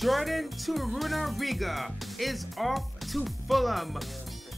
Jordan Torunarigha is off to Fulham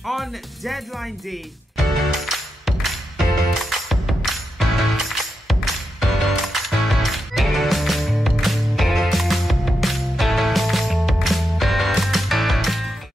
on deadline day.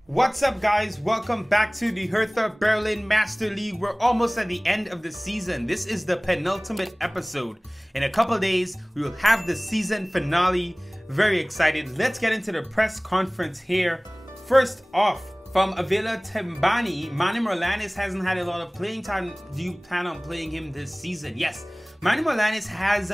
What's up guys? Welcome back to the Hertha Berlin Master League. We're almost at the end of the season. This is the penultimate episode. In a couple days, we will have the season finale. Very excited. Let's get into the press conference here. First off, from Avila Tembani, Manny Marlanes hasn't had a lot of playing time. Do you plan on playing him this season? Yes. Manny Marlanes has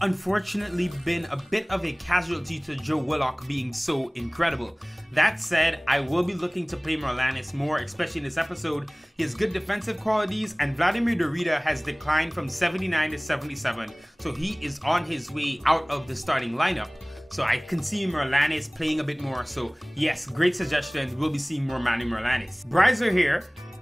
unfortunately been a bit of a casualty to Joe Willock being so incredible. That said, I will be looking to play Marlanes more, especially in this episode. He has good defensive qualities, and Vladimir Darida has declined from 79 to 77, so he is on his way out of the starting lineup. So I can see Marlanes playing a bit more. So yes, great suggestion. We'll be seeing more Manny Marlanes. Bryzer here.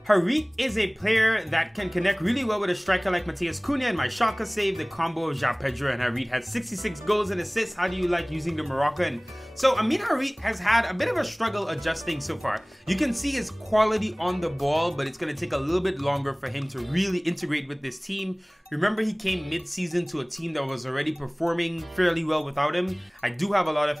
Harit is a player that can connect really well with a striker like Matheus Cunha and my Schalke save. The combo of João Pedro and Harit had 66 goals and assists. How do you like using the Moroccan? So Amine Harit has had a bit of a struggle adjusting so far. You can see his quality on the ball, but it's going to take a little bit longer for him to really integrate with this team. Remember he came mid-season to a team that was already performing fairly well without him. I do have a lot of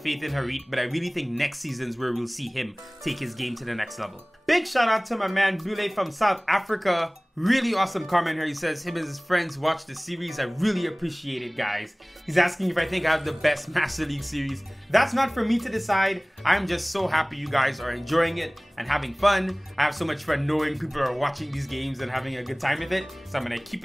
faith in Harit, but I really think next season's where we'll see him take his game to the next level. Big shout out to my man Bule from South Africa. Really awesome comment here. He says him and his friends watch the series. I really appreciate it, guys. He's asking if I think I have the best Master League series. That's not for me to decide. I'm just so happy you guys are enjoying it and having fun. I have so much fun knowing people are watching these games and having a good time with it. So I'm gonna keep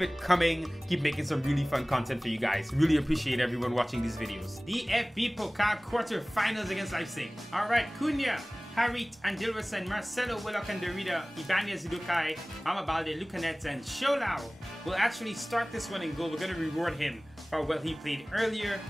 it coming, keep making some really fun content for you guys. Really appreciate everyone watching these videos. The DFB Pokal quarterfinals against Leipzig. All right, Cunha. Harit, Andilson, Marcelo Willock and Darida, Ibanez Lukai, Amabalde, Luca Netz, and Sholau will actually start this one in goal. We're going to reward him for well he played earlier.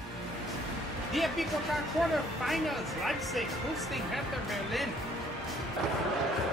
DFB Pokal quarterfinals, Leipzig hosting Hertha Berlin.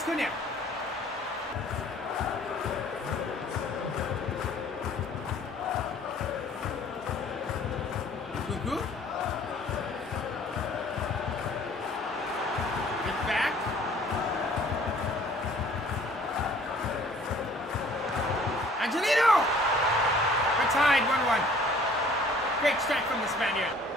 Estonia.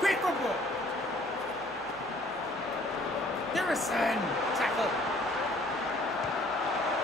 Great football! Harrison. Tackle.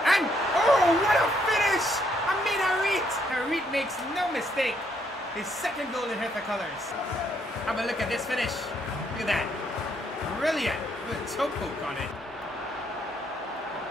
And, oh, what a finish! Mean, Harit! Harit makes no mistake. His second goal in Hertha colors. Have a look at this finish. Look at that. Brilliant. Good toe poke on it.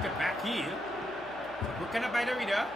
Good back heel. Broken up by Darida.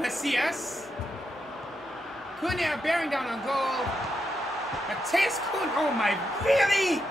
Messias. Cunha bearing down on goal. Matheus Cunha. Oh my, really?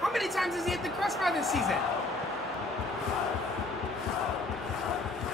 How many times has he hit the crossbar this season?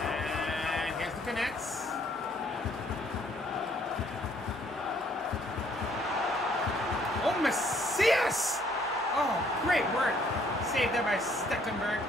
And here's the connects. Oh, Messias! Oh, great work. Saved there by Stekelenburg.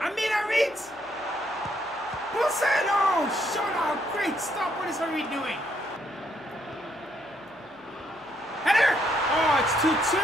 Amine Harit! Bolsano! Shut up! Great stop! What is Harit doing? Header! Oh, it's 2-2!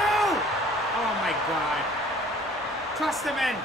Oh my god. Trust him in.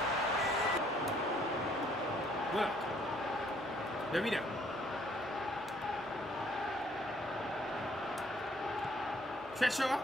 Look. Darida. Tresor.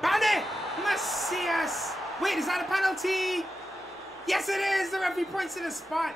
Bande! Macias! Wait, is that a penalty? Yes, it is! The referee points to the spot.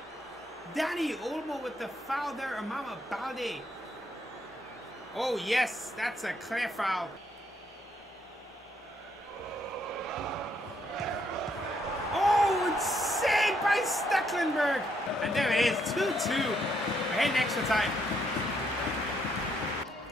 Dani Olmo with the foul there. Amama Balde. Oh, yes. That's a clear foul. Oh, it's by Stekelenburg. And there it is. 2-2. We're heading extra time.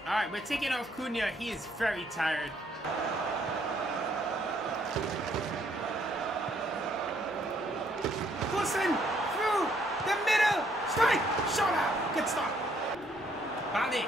All right, we're taking off Cunha. He is very tired. Wilson through the middle. Strike. Shot out. Good stop. Bali.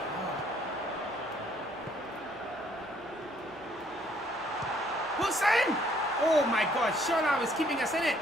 Wilson. Oh my God. Shot out is keeping us in it.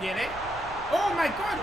Get it? Oh my God.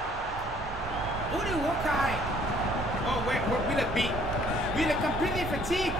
Uduokhai. Oh, wait, we look beat. We look completely fatigued.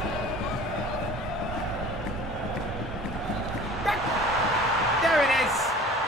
Back. There it is.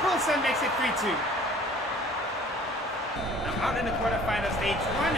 Coulson makes it 3-2. I'm out in the quarterfinal stage. One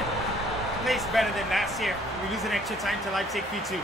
place better than last year. We lose an extra time to Leipzig 3-2.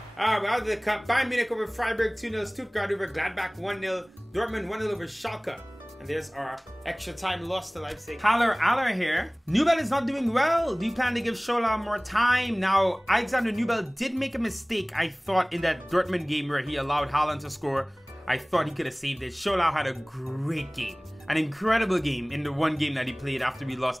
Alright, we're out of the cup. Bayern Munich over Freiburg 2-0. Stuttgart over Gladbach 1-0. Dortmund 1-0 over Schalke. And there's our extra time lost to Leipzig. Haller Aller here. Nubel is not doing well. Do you plan to give Shola more time? Now, Alexander Nubel did make a mistake, I thought, in that Dortmund game where he allowed Haaland to score. I thought he could have saved it. Shola had a great game. An incredible game in the one game that he played after we lost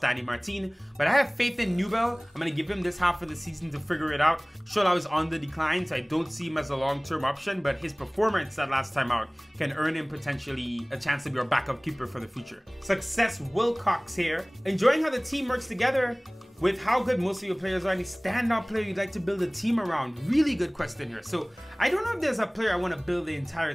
Danny Martin. But I have faith in Nubel. I'm going to give him this half of the season to figure it out. Shola is on the decline, so I don't see him as a long-term option. But his performance that last time out can earn him potentially a chance to be our backup keeper for the future. Success Wilcox here. Enjoying how the team works together with how good most of your players are, any standout player you'd like to build a team around? Really good question here. So I don't know if there's a player I want to build the entire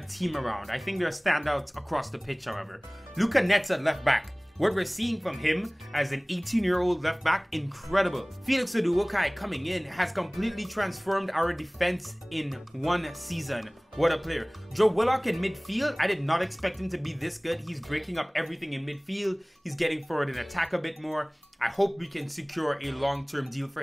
team around. I think there are standouts across the pitch, however. Luca Netz at left back. What we're seeing from him as an 18-year-old left back, incredible. Felix Uduokhai coming in has completely transformed our defense in one season. What a player. Joe Willock in midfield, I did not expect him to be this good. He's breaking up everything in midfield. He's getting forward in attack a bit more. I hope we can secure a long-term deal for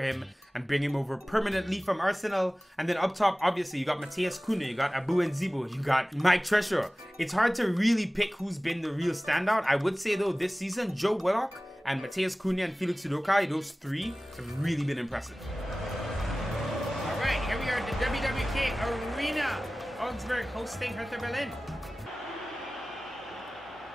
him and bring him over permanently from Arsenal. And then up top, obviously, you got Matheus Cunha, you got Abu Nzibo, you got Mike Tresor. It's hard to really pick who's been the real standout. I would say, though, this season, Joe Willock and Matheus Cunha and Felix Uduokhai, those three have really been impressive. All right, here we are at the WWK Arena. Augsburg hosting Hertha Berlin.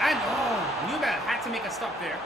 And oh, to make a stop there.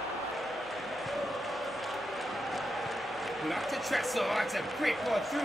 Block to Tressel. It's oh, a great ball through.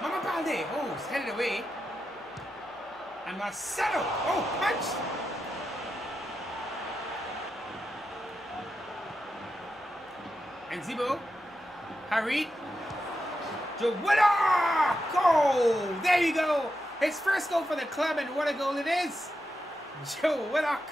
Mama Balde. Oh, it's headed away. And Marcelo. Oh, punch. And Zibo. Harit. Joe ah, Goal! There you go! His first goal for the club, and what a goal it is! Joe Willock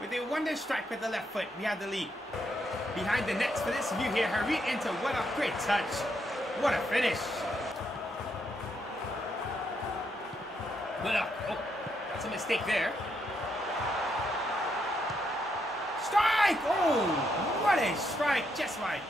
with a wonder strike with the left foot. We have the lead. Behind the nets for this view here, Harit into Willock. Great touch. What a finish. Willock. Oh, that's a mistake there. Strike! Oh, what a strike. Just right.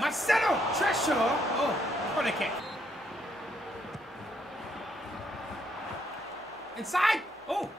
Marcelo Tresor. Oh, corner kick. Inside. Oh,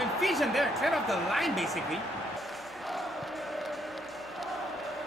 confusion there. Cleared off the line basically.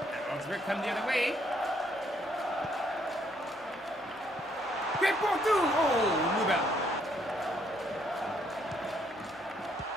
And Augsburg come the other way. Great ball through. Oh, Nubel.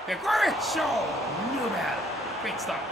Gregoritsch. Oh, Nubel. Great stop.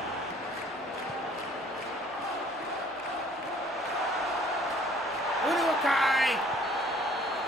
Uduokhai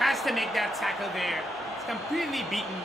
has to make that tackle there. Completely beaten.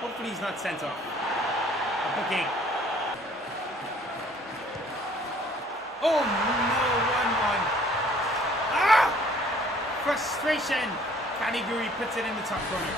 Hopefully he's not sent off. Booking. Oh no, 1-1. Ah! Frustration. Kaniguri puts it in the top corner.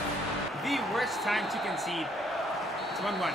The worst time to concede. It's 1-1.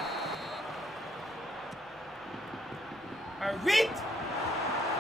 Arit!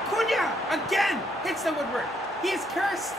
Cunha again hits the woodwork. He is cursed.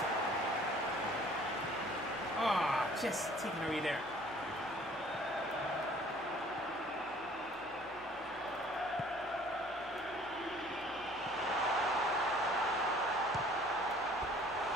Ah, oh, just taking a read there.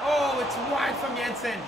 Oh, it's wide from Jensen.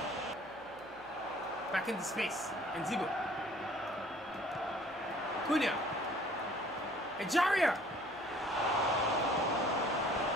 Back into space. And Zibo. Cunha. Ejaria.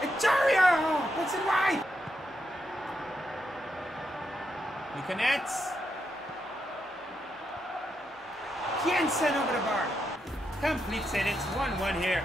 Ejaria! Puts it wide. He connects. Jensen over the bar. Completes it. It's 1-1 here.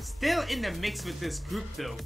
Still in the mix with this group though.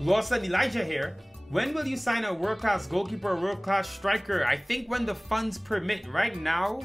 Lawson Elijah here. When will you sign a world-class goalkeeper or world-class striker? I think when the funds permit. Right now,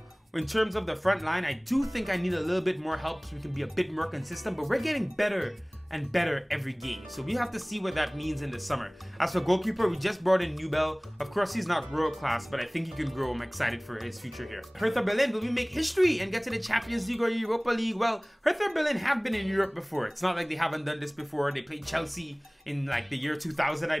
in terms of the front line, I do think I need a little bit more help so we can be a bit more consistent, but we're getting better and better every game. So we have to see what that means in the summer. As for goalkeeper, we just brought in Nubel. Of course, he's not world class, but I think he can grow. I'm excited for his future here. Hertha Berlin, will we make history and get to the Champions League or Europa League? Well, Hertha Berlin have been in Europe before. It's not like they haven't done this before. They played Chelsea in like the year 2000, I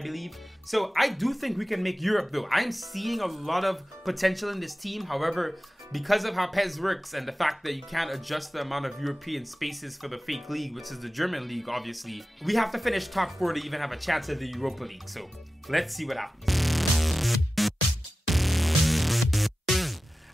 believe. So I do think we can make Europe though. I'm seeing a lot of potential in this team. However, because of how PES works and the fact that you can't adjust the amount of European spaces for the fake league, which is the German league, obviously, we have to finish top four to even have a chance at the Europa League. So let's see what happens.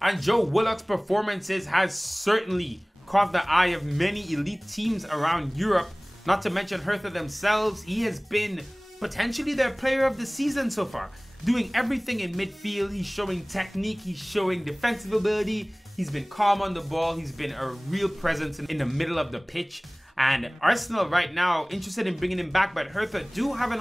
And Joe Willock's performances has certainly caught the eye of many elite teams around Europe, not to mention Hertha themselves. He has been potentially their player of the season so far doing everything in midfield. He's showing technique, he's showing defensive ability. He's been calm on the ball. He's been a real presence in, the middle of the pitch. And Arsenal right now interested in bringing him back, but Hertha do have an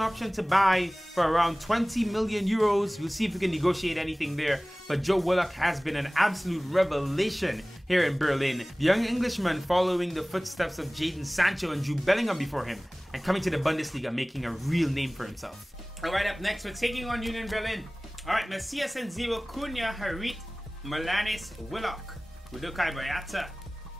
option to buy for around 20 million euros. We'll see if we can negotiate anything there. But Joe Willock has been an absolute revelation here in Berlin. The young Englishman following the footsteps of Jadon Sancho and Jude Bellingham before him and coming to the Bundesliga making a real name for himself. All right, up next, we're taking on Union Berlin. All right, Messias and Zero, Cunha, Harit, Malanis, Willock, Uduokhai Boyata,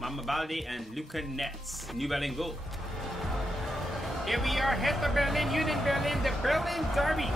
Mama Balde, and Luca Netz. New Berlin goal. Here we are, Hertha Berlin, Union Berlin, the Berlin Derby.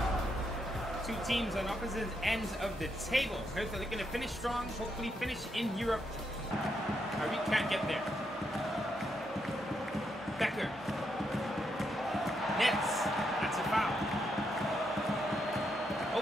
Two teams on opposite ends of the table. Hertha looking to finish strong, hopefully finish in Europe. Harit can't get there. Becker. Netz.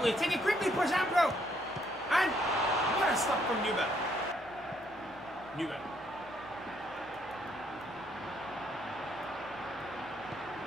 Ole, take it quickly, push Ambro. And what a stop from Nubel. Nubel.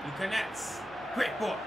Lucanets. Great ball.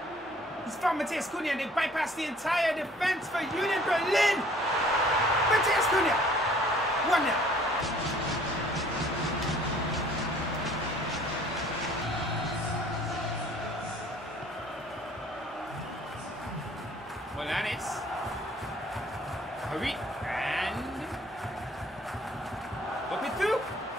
He's found Matheus Cunha and they bypass the entire defense for Union Berlin. Matheus Cunha. 1 0.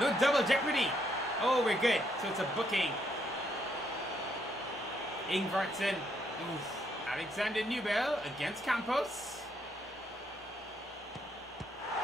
No double jeopardy. Oh, we're good. So it's a booking. Ingvartsen. Alexander Nubel against Campos.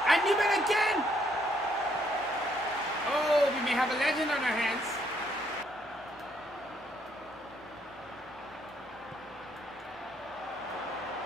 And Nubel again! Oh, we may have a legend on our hands.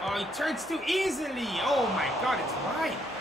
Oh, he turns too easily. Oh my god, it's wide.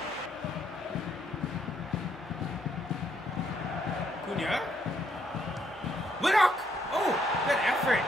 Willock! Oh, good effort.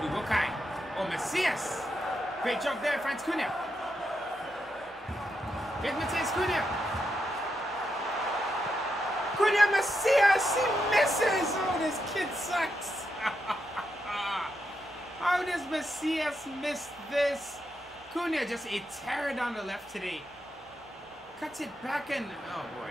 Uduokhai. Oh, Messias. Great job there, Franz Cunha. Here's Matheus Cunha. Cunha Messias, he misses. Oh, this kid sucks. How does Messias miss this? Cunha just a terror down the left today. It back and... Oh, boy.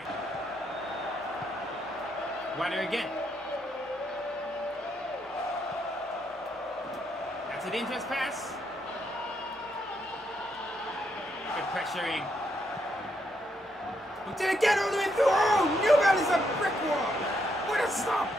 Wider again. That's a dangerous pass. Good pressuring. Did it get all the way through? Oh, Newman is a brick wall. What a stop.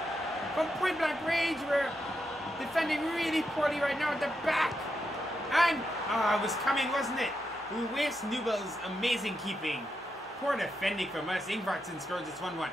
From point blank range, we're defending really poorly right now at the back. And, oh, it was coming, wasn't it? We waste Nubel's amazing keeping. Poor defending from us. Ingvartsen scores it's 1-1.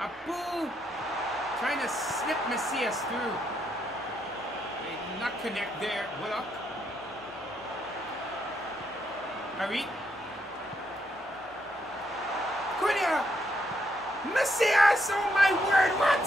Abu trying to slip Messias through. They not connect there. What Willock. Harry. Cunha! Macias! Oh my word, what?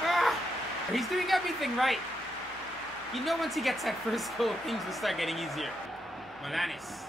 Ah! He's doing everything right. You know once he gets that first goal, things will start getting easier. Molanis.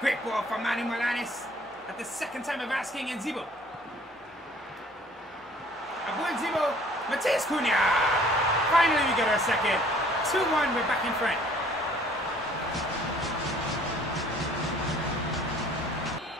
Great ball from Manny Molanis. At the second time of asking Nzibo. Abu Nzibo. Matheus Cunha. Finally we get our second. 2-1, we're back in front.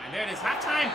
And there it is, half time.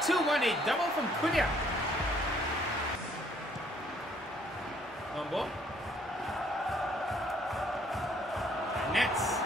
2-1, a double from Cunha. Lombo. Netz.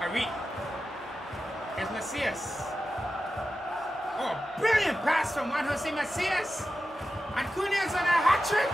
Ari. Here's Macias. Oh, brilliant pass from Juan Jose Macias. And Cunha's on a hat trick.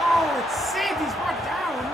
Oh, it's saved. He's brought down.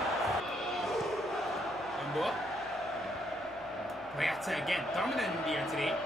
Lombo. Boyata again, dominant in the air today.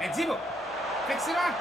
And Zibo. Fix it on.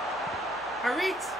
Harit.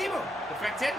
And Zibo. Deflected.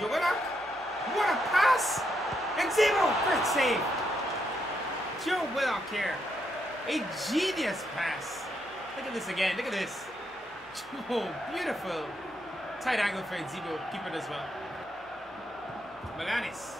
Joe what a pass! And Zemo, great save. Joe Willock here. A genius pass. Look at this again. Look at this. Oh, beautiful. Tight angle for Nzibo. Keep it as well. Molanis.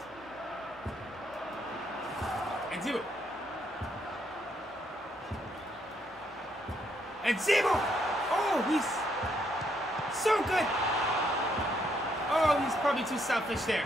Nzibo. And Zemo! Oh, he's so good. Oh, he's probably too selfish there.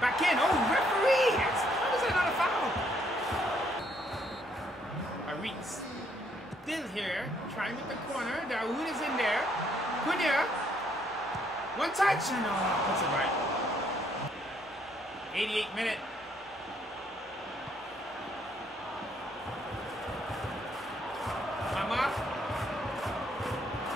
Back in. Oh, referee! How is that not a foul? Aris. Still here. Trying with the corner. Dawood is in there. Cunha. One touch. No, uh, puts it right. 88 minute.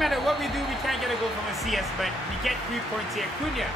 Matter what we do, we can't get a goal from a CS, but we get three points here. Cunha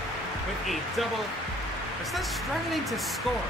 with a double. We're still struggling to score.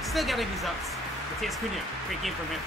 Still getting results. Matheus Cunha, great game from him.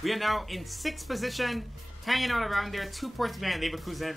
We are now in sixth position, hanging out around there, two points behind Leverkusen.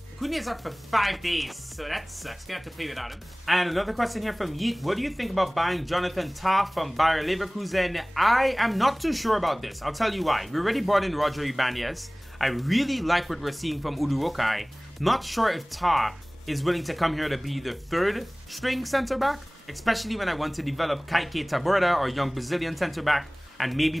Cunha is up for five days, so that sucks. Gonna have to play without him. And another question here from Yeet. What do you think about buying Jonathan Tah from Bayer Leverkusen? I am not too sure about this. I'll tell you why. We already brought in Roger Ibanez. I really like what we're seeing from Uduokhai. Not sure if Tah is willing to come here to be the third string center back, especially when I want to develop Kaike Taborda or young Brazilian center back and maybe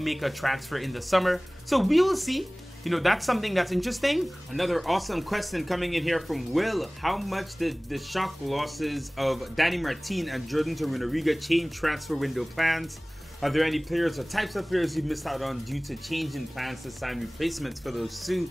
make a transfer in the summer. So we will see you know, that's something that's interesting. Another awesome question coming in here from Will. How much did the shock losses of Danny Martin and Jordan Torunarigha change transfer window plans? Are there any players or types of players you missed out on due to changing plans to sign replacements for those two?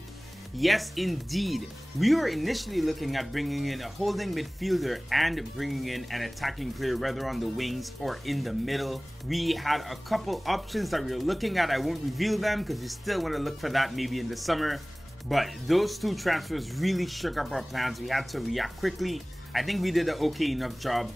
Yes, indeed. We were initially looking at bringing in a holding midfielder and bringing in an attacking player, whether on the wings or in the middle. We had a couple options that we were looking at. I won't reveal them because we still want to look for that maybe in the summer. But those two transfers really shook up our plans. We had to react quickly. I think we did an okay enough job.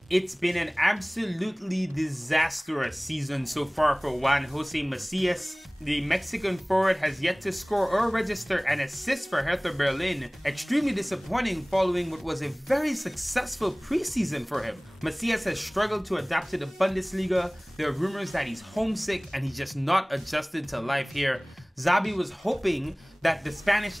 It's been an absolutely disastrous season so far for Juan Jose Macias. The Mexican forward has yet to score or register an assist for Hertha Berlin. Extremely disappointing following what was a very successful preseason for him. Macias has struggled to adapt to the Bundesliga. There are rumors that he's homesick and he's just not adjusted to life here. Xabi was hoping that the Spanish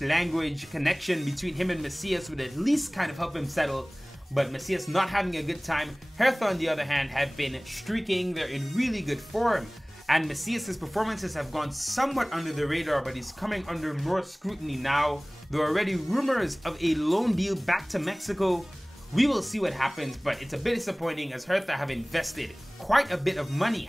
language connection between him and Macias would at least kind of help him settle but Macias not having a good time. Hertha, on the other hand, have been streaking. They're in really good form. And Macias' performances have gone somewhat under the radar, but he's coming under more scrutiny now. There are already rumors of a loan deal back to Mexico. We will see what happens, but it's a bit disappointing as Hertha have invested quite a bit of money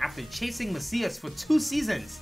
after chasing Macias for two seasons,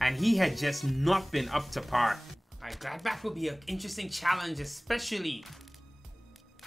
and he had just not been up to par. Alright, Gladbach will be an interesting challenge, especially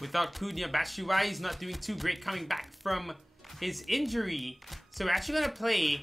Without Cunha, Batshuayi is not doing too great coming back from his injury. So we're actually going to play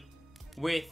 with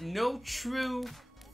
no true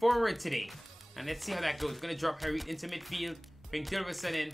forward today. And let's see how that goes. We're Going to drop Harry into midfield. Bring Dilrosun in.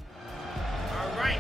All right.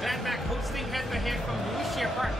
Gladbach hosting to head from Lucia Park.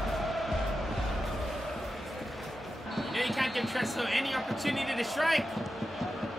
You know you can't give Tressler any opportunity to strike.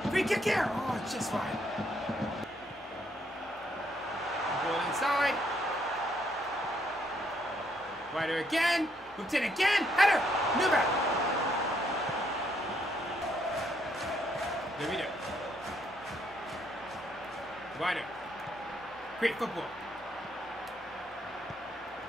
Free kick here. Oh, just fine. Inside. Wider again. Moved in again. Header. We go. Wider. Great football.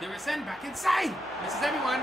They were sent back inside. Misses everyone.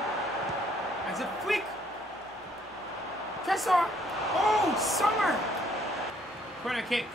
As a flick. Tresor. Oh, Sommer. Corner kick.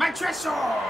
Mike Tresor.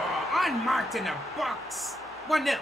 Unmarked in the box. 1 0.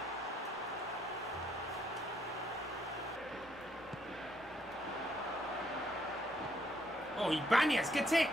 Oh, Ibanez, good take.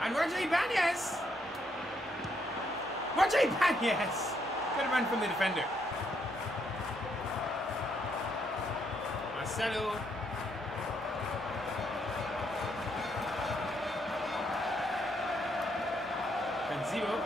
And Roger Ibanez. Roger Ibanez. Good run from the defender. Marcelo. Benzimo.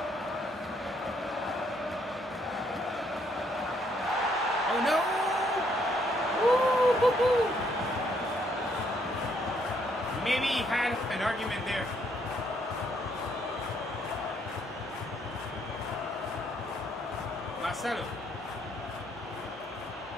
Oh no! Woo! Maybe he had an argument there. Marcelo.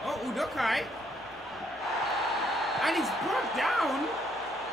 Oh, Uduokhai. And he's brought down.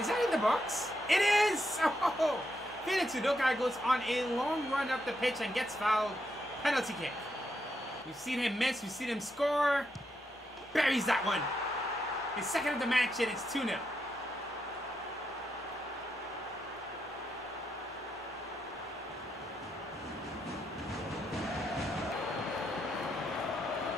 Is that in the box? It is! Oh! Uduokhai goes on a long run up the pitch and gets fouled. Penalty kick. We've seen him miss, we've seen him score. Buries that one. His second of the match and it's 2-0.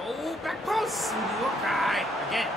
Oh, back post! Uduokhai again.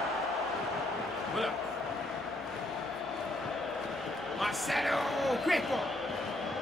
Willock. Marcelo! Great ball!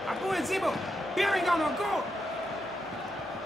Abu and Zibo bearing down on goal!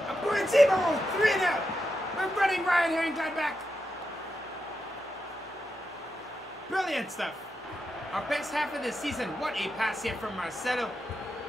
Abu and Zibo! 3 0! We're running riot here in Gladbach! Brilliant stuff! Our best half of the season. What a pass here from Marcelo.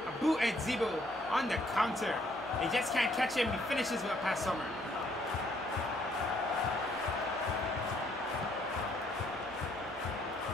Abu and Zibo on the counter. They just can't catch him. He finishes with a pass somewhere.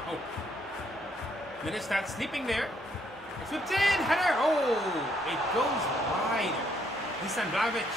Oh. Miller starts sleeping there. It's whipped in. Header. Oh, it goes wide. Dusan Vlahovic.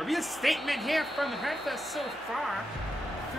A real statement here from Hertha so far.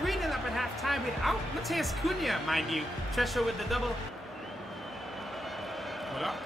3 0 up at halftime without Matheus Cunha, mind you. Tresho with the double. Hold up.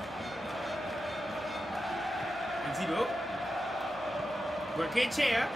And Zibo. Goicoechea.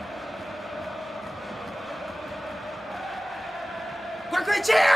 Goicoechea!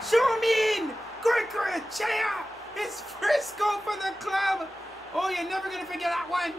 Shomin! Goicoechea! His first goal for the club! Oh, you're never gonna forget that one!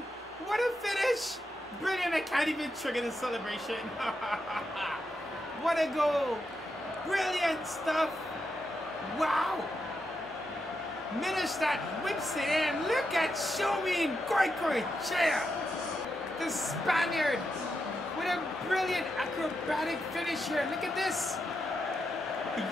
What a finish! Brilliant, I can't even trigger the celebration. what a goal! Brilliant stuff! Wow! Minister whips it in. Look at Shomin Goicoechea, the Spaniard, with a brilliant acrobatic finish here. Look at this.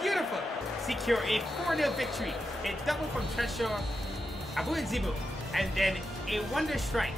Beautiful. Secure a 4-0 victory. A double from Tresor, Abu Zibo, and then a wonder strike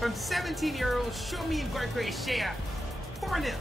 from 17-year-old Shomin Goicoechea. 4-0.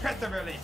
Hertha Berlin.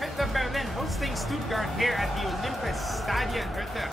Hertha Berlin hosting Stuttgart here at the Olympus Stadion. Hertha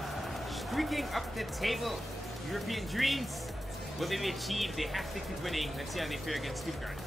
streaking up the table. European dreams. Will they be achieved? They have to keep winning. Let's see how they fare against Stuttgart.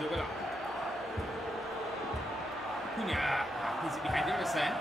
Jogala. Cunha. He's behind Dilrosun.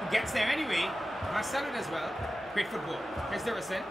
Who gets there anyway. Marcelo as well. Great football. Here's Dilrosun.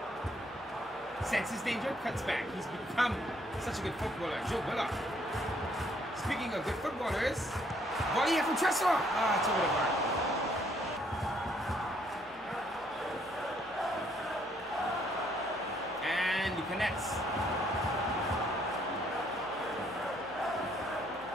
Senses danger, cuts back. He's become such a good footballer. Joe Willock. Speaking of good footballers, volley from Tresor. Ah, it's over the bar. And he connects.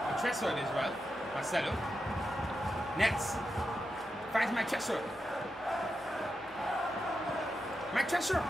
Oh, Tresor as well. Marcelo. Netz. Finds my Tresor. Mike Cheshire.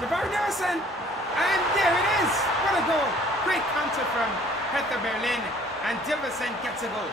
Jabari Nelson. And there it is. What a goal. Great counter from Hertha Berlin. And Dilrosun gets a goal.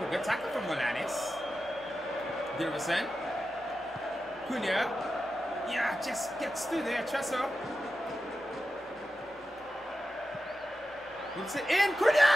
Oh, good tackle from Molanis. Dilrosun. Cunha. Yeah, just gets through there. Tresor. Looks it in. Cunha!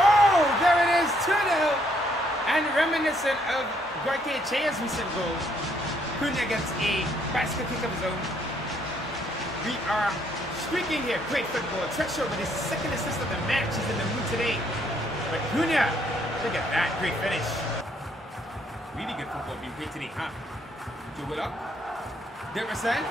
Oh, there it is. 2 0. And reminiscent of Goicoechea's recent goal, Cunha gets a bicycle kick of his own. We are streaking here. Great football. Tresor with his second assist of the match. He's in the mood today. But Cunha, look at that. Great finish. Really good football being played today, huh? Joe Willock. Dickerson.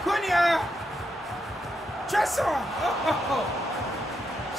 Cunha. Tresor. Oh, oh, oh.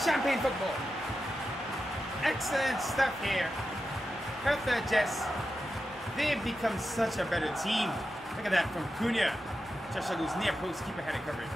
Champagne football. Excellent stuff here. Hertha just, they've become such a better team. Look at that from Cunha. Joshua goes near post, keeper had it covered.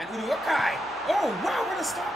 And Uduokhai. Oh, wow, what a stop.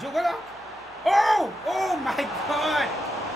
Joe Willock. Oh, oh my God.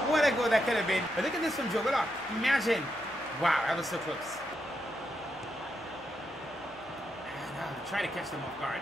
What a goal that could have been. But look at this from Joe Willock. Imagine. Wow, that was so close. And uh, try to catch them off guard.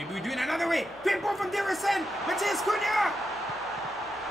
Maybe we're doing another way. Great from Dirison. Matheus Cunha.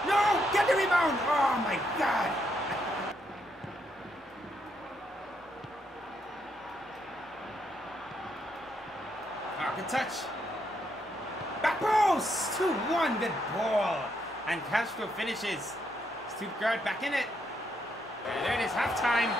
No, get the rebound. Oh my God. Good touch. Back post. 2-1, good ball. And Castro finishes. Stuttgart back in it. And there it is, halftime.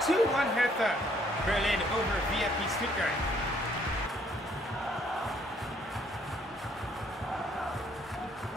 2-1 Hertha. Berlin over VfB Stuttgart.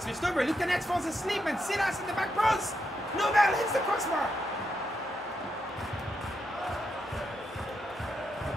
Switched over. Luca Netz falls asleep and Silas in the back post. Nubel hits the crossbar.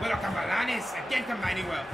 Willock and Malanis again combining well.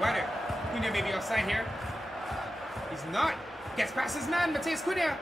Water. Cunha may be offside here. He's not. Gets past his man, Matheus Cunha.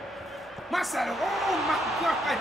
Marcelo. Oh my god.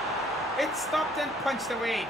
It stopped and punched away.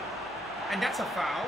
And that's a foul.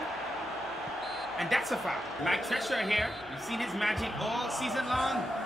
And that's a foul. Mike Tresor here. You've seen his magic all season long.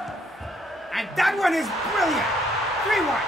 And that one is brilliant. 3-1.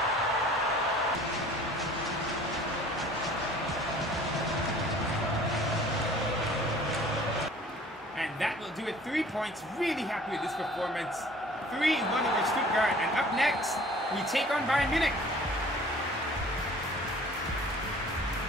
And that will do it. Three points. Really happy with this performance. 3-1 over Stuttgart. And up next, we take on Bayern Munich.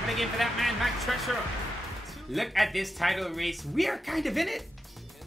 What a game for that man, Mike Tresor. Look at this title race. We are kind of in it.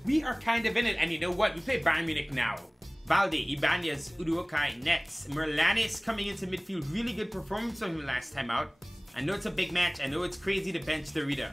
We are kind of in it. And you know what? We play Bayern Munich now. Balde, Ibanez, Uduokhai, Netz, Merlanis coming into midfield. Really good performance from him last time out. I know it's a big match. I know it's crazy to bench Darida.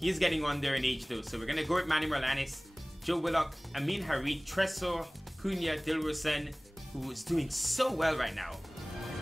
He is getting on there in age though. So we're going to go with Manny Merlanis, Joe Willock, Amine Harit, Tresor, Cunha, Dilrosun, who is doing so well right now.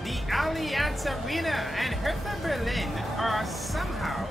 The Allianz Arena and Hertha Berlin are somehow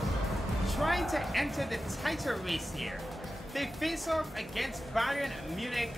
trying to enter the title race here. They face off against Bayern Munich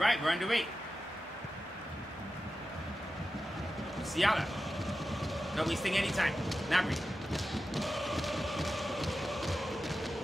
Right, we're underway. Musiala. No wasting any time. Gnabry.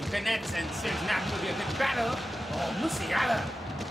Luca Netz and Serge Gnabry will be a good battle. Oh, Musiala.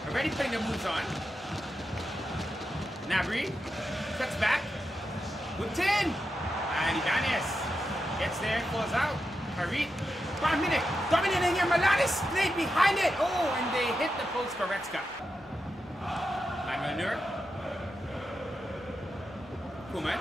Already putting the moves on. Gnabry. Cuts back. Whipped in. And Ibanez gets there, falls out. Harit. Bayern Munich dominating here. Malanis played behind it. Oh, and they hit the post Goretzka. Manur. Coman.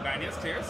Ibanez clears.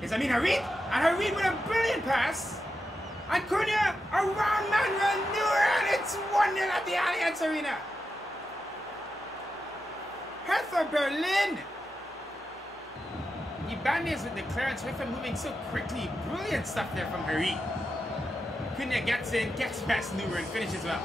It's Amine Harit. And Harit with a brilliant pass. And Cunha around Manuel Neuer. And it's 1-0 at the Allianz Arena. Hertha Berlin. Ibanez with the clearance. Hertha moving so quickly. Brilliant stuff there from Harit. Cunha gets in, gets past Neuer and finishes well.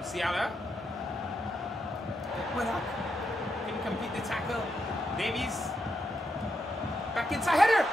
Musiala. Went up. Couldn't complete the tackle. Davies. Back inside header.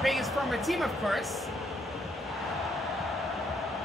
Playing his former team, of course.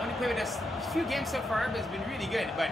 Only played with us a few games so far, but it's been really good. But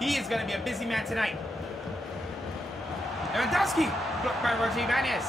he is going to be a busy man tonight. Lewandowski. Blocked by Roger Ibanez.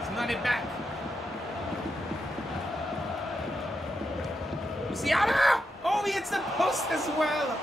He's not it back. As well.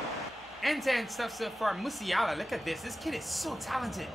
End-to-end stuff so far. Musiala, look at this. This kid is so talented.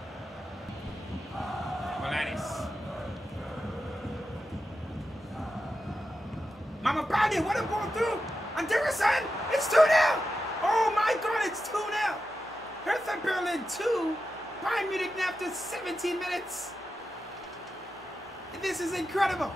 Malanis. Mama Balde, what a ball through! Anderson! It's 2 0! Oh my god, it's 2 0! Hertha Berlin 2, Bayern Munich after 17 minutes. This is incredible.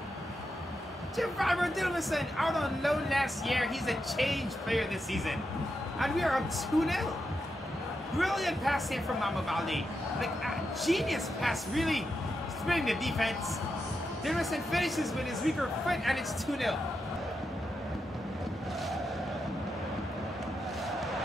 Javairo Dilrosun out on loan last year. He's a change player this season. And we are up 2-0. Brilliant pass here from Mama Balde. Like a genius pass, really spinning the defense. Dilverson finishes with his weaker foot and it's 2-0. Oh,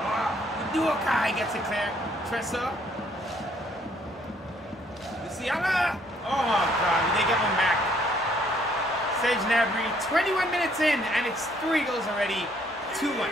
ah, Duokai gets it clear. Tresor. Luciana. Oh my god, they get one back. Serge Gnabry, 21 minutes in, and it's three goals already. 2-1.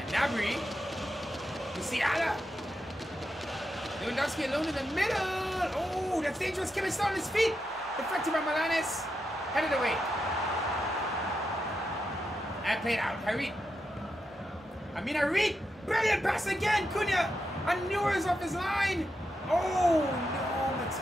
And Gnabry, Musiala. Lewandowski alone in the middle. Oh, that's dangerous. Still on his feet. Deflected by Malanes. Headed away. And played out. Harit. I mean, Harit. Brilliant pass again. Cunha. And Neuer's off his line. Oh, no,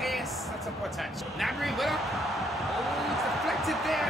That's a poor touch. Gnabry, what up? Oh, it's deflected there.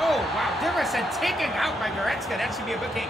Oh, wow. Dilrosun taken out by Goretzka. That should be a booking.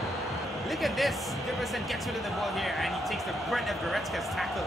Look at this. Dilrosun gets rid of the ball here, and he takes the brunt of Goretzka's tackle.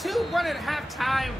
2-1 at halftime.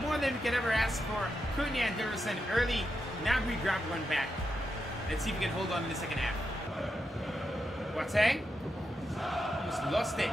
More than we could ever ask for. Cunha and Dilrosun early. Gnabry grabbed one back. Let's see if we can hold on in the second half. Boateng. Almost lost it.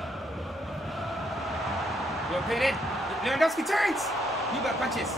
Well played in. Lewandowski turns. Nubel punches.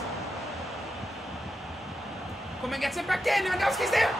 Coman gets it back in. Lewandowski's there.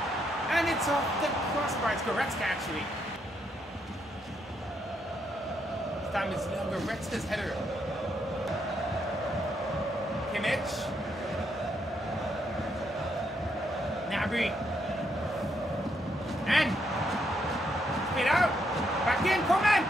And it's off the crossbar. It's Goretzka actually. This time it's Goretzka's header. Kimmich. Gnabry. And spit out. Back in, Coman.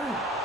Ooh.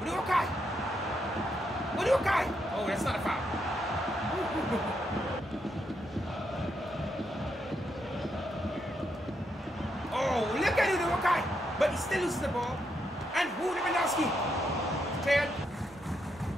Uduokhai! Uduokhai! Oh, that's not a foul. oh, look at Uduokhai! But he still loses the ball. And who Lewandowski? Cleared.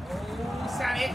Oh, Sammy.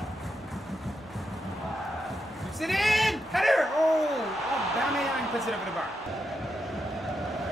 Puts it in! Header! Oh! Oh, Bameyang puts it over the bar.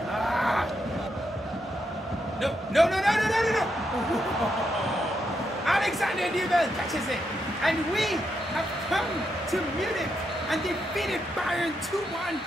Ah! No, no, no, no, no, no, no, no! Alexander Nubel catches it. And we have come to Munich and defeated Bayern 2-1.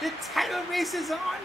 The title race is on.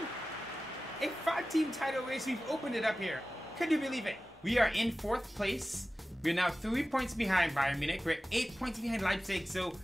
A five-team title race. We've opened it up here. Could you believe it? We are in fourth place. We're now three points behind Bayern Munich. We're eight points behind Leipzig. So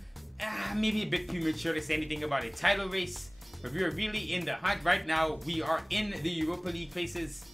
uh, maybe a bit premature to say anything about a title race. But we are really in the hunt right now. We are in the Europa League places.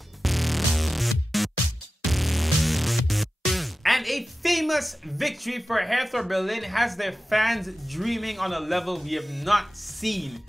And a famous victory for Hertha Berlin has their fans dreaming on a level we have not seen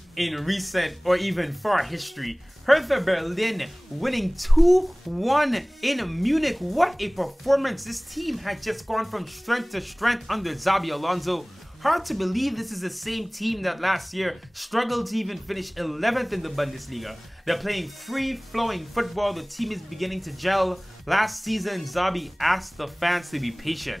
in recent or even far history. Hertha Berlin winning 2-1 in Munich. What a performance. This team had just gone from strength to strength under Xabi Alonso. Hard to believe this is the same team that last year struggled to even finish 11th in the Bundesliga. They're playing free-flowing football. The team is beginning to gel. Last season, Xabi asked the fans to be patient.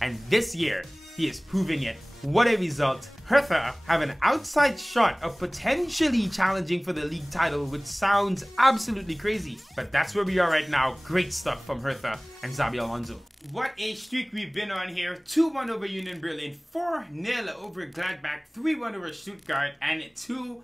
And this year, he is proving it. What a result. Hertha have an outside shot of potentially challenging for the league title, which sounds absolutely crazy. But that's where we are right now. Great stuff from Hertha and Xabi Alonso. What a streak we've been on here. 2-1 over Union Berlin, 4-0 over Gladbach, 3-1 over Stuttgart, and 2-1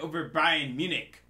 over Bayern Munich.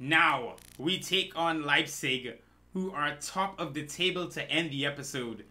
Now, we take on Leipzig, who are top of the table to end the episode.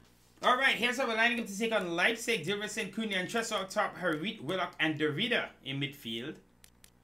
Alright, here's how we're lining up to take on Leipzig, Dilverson, Cunha, and Tresor up top, Harit, Willock, and Darida in midfield.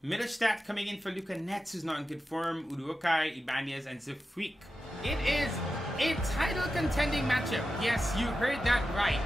Mittelstadt coming in for Luca Netz, who's not in good form, Uduokhai, Ibanez, and Zafrique. It is a title contending matchup. Yes, you heard that right.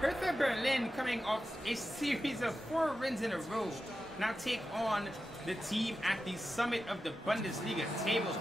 Hertha Berlin coming off a series of four wins in a row. Now take on the team at the summit of the Bundesliga table.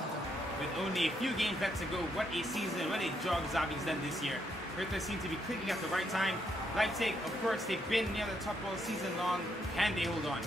With only a few games left to go, what a season, what a job Xabi's done this year. Hertha seems to be clicking at the right time. Leipzig, of course, they've been near the top all season long. Can they hold on?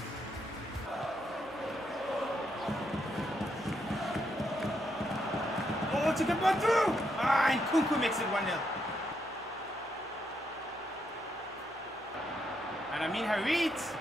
Oh, to get one through! Ah, and Nkunku makes it 1-0. And Amine Harit.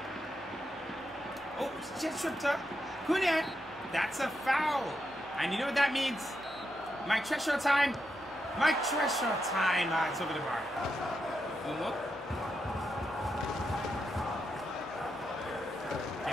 Oh, it's just tripped up. Cunha. That's a foul. And you know what that means? Mike Tresor time. Mike Tresor time. Ah, it's over the bar. Boom up.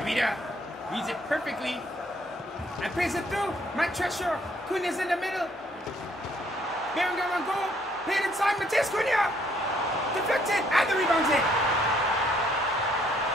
Rita reads it perfectly and plays it through. My Tresor. Cunha's in the middle. Berenguer on goal. Played inside. Matheus Cunha. Deflected. And the rebound's in.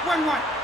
1-1.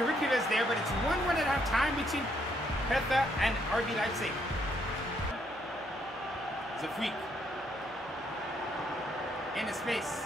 Some extracurriculars there, but it's 1-1 at time between Hertha and RB Leipzig. Freak. In the space.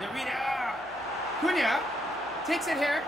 Darida. Cunha takes it here.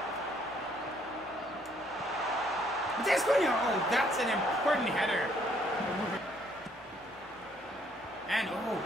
Matheus Cunha. Oh, that's an important header. And oh.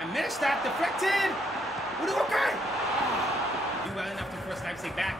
And missed that. Deflected. Udoka. Oh, to force back.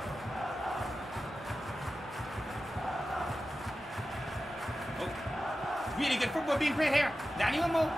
Really good football being played here. Dani Olmo.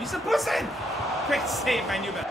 Yusuf Poulsen. Great save by Newman.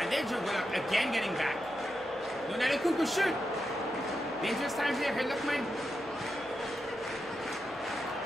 And then Joe Willock again getting back. Lunel Nkunku shoot. Dangerous times here. Hey, look, man.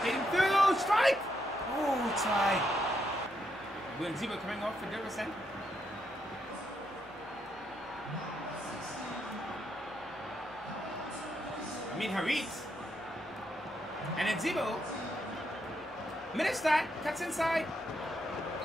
Getting through. Strike. Oh, tie. Buenzibo coming off for Dilrosun. Amine Harit. And then Zibo. Mittelstadt cuts inside.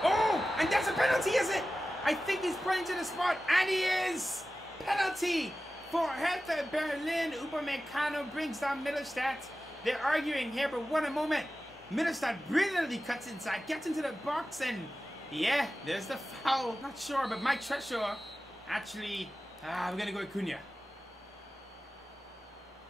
Oh, and that's a penalty, is it? I think he's pointing to the spot, and he is! Penalty for Hertha Berlin. Upamecano brings down Mittelstadt. They're arguing here, but what a moment. Mittelstadt brilliantly cuts inside, gets into the box, and yeah, there's the foul. Not sure, but Mike Tresor actually, ah, we're going to go with Cunha.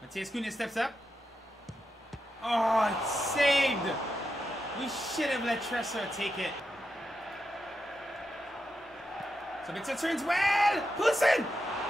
Matheus Cunha steps up. Oh, it's saved. We should have let Tresor take it. So Victor turns well. Poulsen.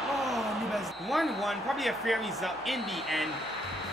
Oh, Nubel. 1-1. Probably a fair result in the end.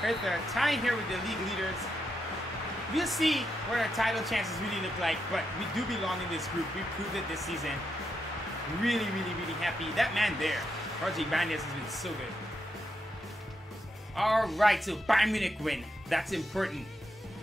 Hertha tying here with the league leaders. We'll see what our title chances really look like, but we do belong in this group. We proved it this season. Really, really, really happy. That man there, Jorge Ibanez, has been so good. All right, so Bayern Munich win. That's important.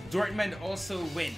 Dortmund also win.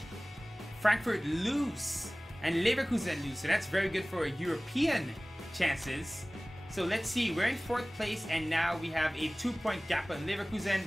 Frankfurt lose. And Leverkusen lose. So that's very good for European chances. So let's see. We're in fourth place, and now we have a two-point gap on Leverkusen.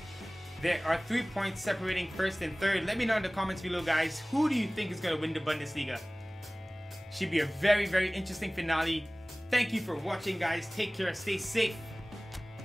There are three points separating first and third. Let me know in the comments below, guys. Who do you think is going to win the Bundesliga? Should be a very, very interesting finale. Thank you for watching, guys. Take care. Stay safe